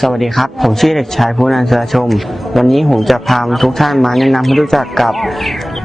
สวัสดีครับ ผมชื่อเด็กชายผู้นันท์เสือชม วันนี้ผมจะพาทุกท่านมาแนะนำให้รู้จักกับ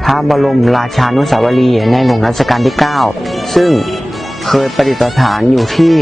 พระบรมราชานุสาวรีย์ในหลวงรัชกาลที่ 9 ซึ่งเคยประดิษฐานอยู่ที่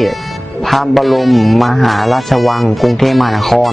พระบรมมหาราชวังกรุงเทพมหานคร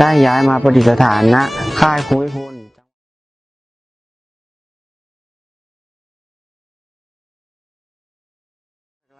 ได้ย้ายมาประดิษฐานณค่ายภูมิพล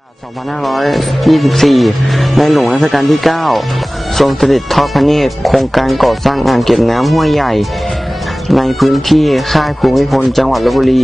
2524 ในหลวงรัชกาลที่ 9 ทรงเสด็จทอดพระเนตรโครงการก่อสร้างอ่างเก็บน้ำห้วยใหญ่ ในพื้นที่ค่ายภูมิพลจังหวัดลบบุรี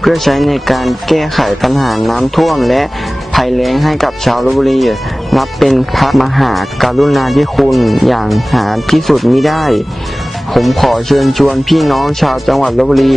เพื่อใช้ในการแก้ไขปัญหาน้ำท่วมและภัยแล้งให้กับชาวลบบุรี นับเป็นพระมหากรุณาธิคุณอย่างหาที่สุดมิได้ ผมขอเชิญชวนพี่น้องชาวจังหวัดลบบุรี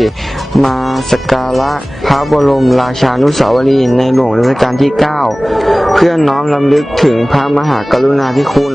มาสักการะพระบรมราชานุสาวรีย์ในหลวงรัชกาลที่ 9 เพื่อน้อมลำลึกถึงพระมหากรุณาธิคุณ